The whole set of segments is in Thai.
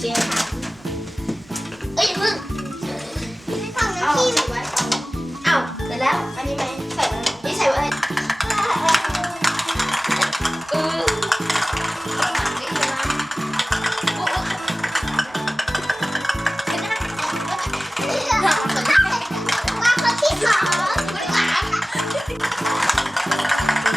先。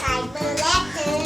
สายเบอร์แรกคือ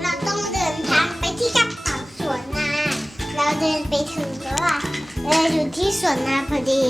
เราต้องเดินทางไปที่กับเขาสวนนา เราเดินไปถึงแล้วอะเราอยู่ที่สวนนาพอดี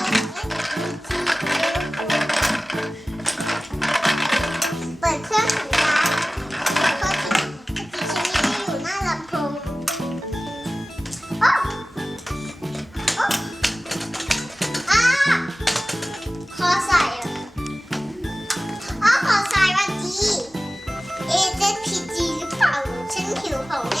Oh.